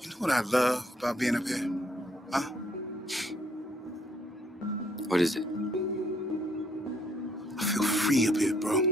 You know what I love about being up here? Huh? What is it? I feel free up here, bro.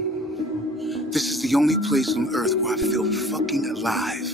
This is the only place on earth where I feel fucking alive.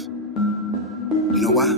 You know why?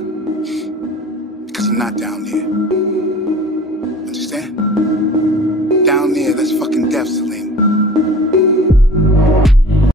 Because I'm not down here. Understand?